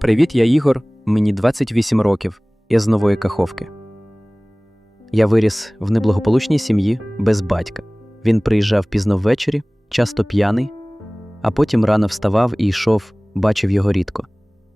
Привіт, я Ігор, мені 28 років, я з нової Каховки. Я виріс в неблагополучній сім'ї без батька. Він приїжджав пізно ввечері, часто п'яний, а потім рано вставав і йшов, бачив його рідко.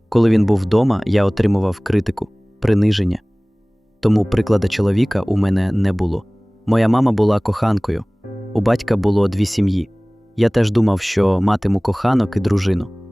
Коли він був вдома, я отримував критику, приниження. Тому приклада чоловіка у мене не було. Моя мама була коханкою, у батька було дві сім'ї. Я теж думав, що матиму коханок і дружину.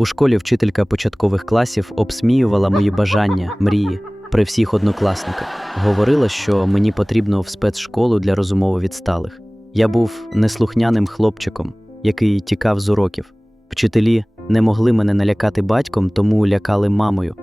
У школі вчителька початкових класів обсміювала мої бажання, мрії при всіх однокласниках. Говорила, що мені потрібно в спецшколу для розумово відсталих. Я був неслухняним хлопчиком, який тікав з уроків. Вчителі не могли мене налякати батьком, тому лякали мамою.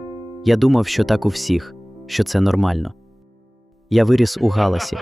Я думав, що так у всіх, що це нормально. Я виріс у галасі,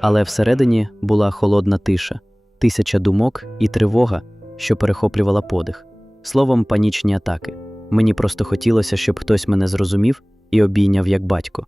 але всередині була холодна тиша, тисяча думок і тривога, що перехоплювала подих. Словом, панічні атаки. Мені просто хотілося, щоб хтось мене зрозумів і обійняв як батько.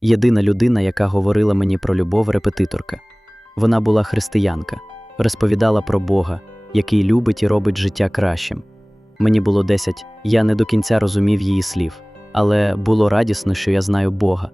Єдина людина, яка говорила мені про любов, репетиторка. Вона була християнка, розповідала про Бога, який любить і робить життя кращим. Мені було 10, я не до кінця розумів її слів, але було радісно, що я знаю Бога.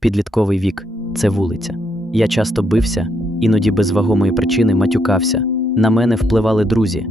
Підлітковий вік це вулиця. Я часто бився, іноді без вагомої причини матюкався. На мене впливали друзі,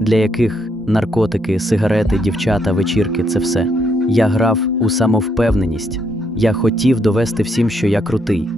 для яких наркотики, сигарети, дівчата, вечірки це все. Я грав у самовпевненість. Я хотів довести всім, що я крутий.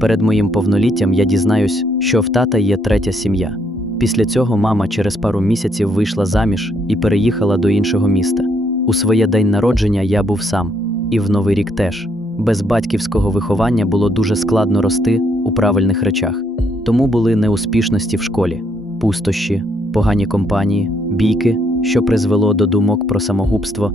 Перед моїм повноліттям я дізнаюсь, що в тата є третя сім'я. Після цього мама через пару місяців вийшла заміж і переїхала до іншого міста. У своє день народження я був сам, і в Новий рік теж. Без батьківського виховання було дуже складно рости у правильних речах. Тому були неуспішності в школі, пустощі, погані компанії, бійки, що призвело до думок про самогубство.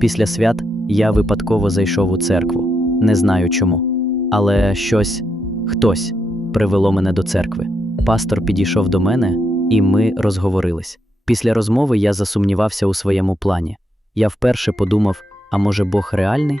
Після свят я випадково зайшов у церкву. Не знаю чому. Але щось, хтось привело мене до церкви. Пастор підійшов до мене, і ми розговорились. Після розмови я засумнівався у своєму плані. Я вперше подумав: а може Бог реальний?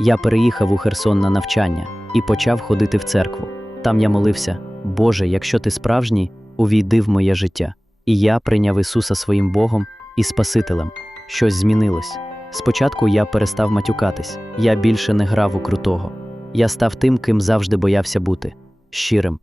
Я переїхав у Херсон на навчання і почав ходити в церкву. Там я молився: Боже, якщо ти справжній, увійди в моє життя. І я прийняв Ісуса своїм Богом і Спасителем. Щось змінилось. Спочатку я перестав матюкатись, я більше не грав у крутого. Я став тим, ким завжди боявся бути щирим.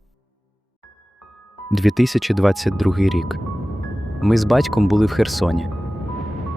2022 рік. Ми з батьком були в Херсоні.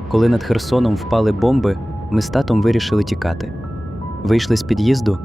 Коли над Херсоном впали бомби, ми з татом вирішили тікати. Вийшли з під'їзду,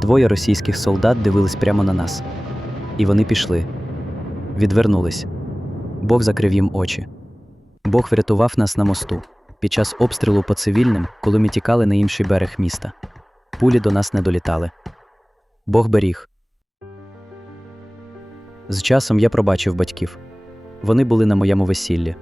двоє російських солдат дивились прямо на нас. І вони пішли. Відвернулись. Бог закрив їм очі. Бог врятував нас на мосту під час обстрілу по цивільним, коли ми тікали на інший берег міста. Пулі до нас не долітали. Бог беріг. З часом я пробачив батьків. Вони були на моєму весіллі.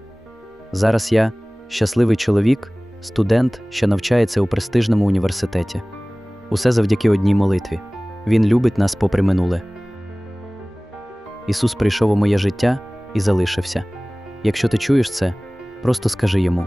Зараз я щасливий чоловік, студент, що навчається у престижному університеті. Усе завдяки одній молитві. Він любить нас попри минуле. Ісус прийшов у моє життя і залишився. Якщо ти чуєш це, просто скажи йому: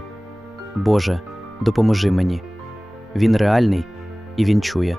Боже, допоможи мені. Він реальний і він чує.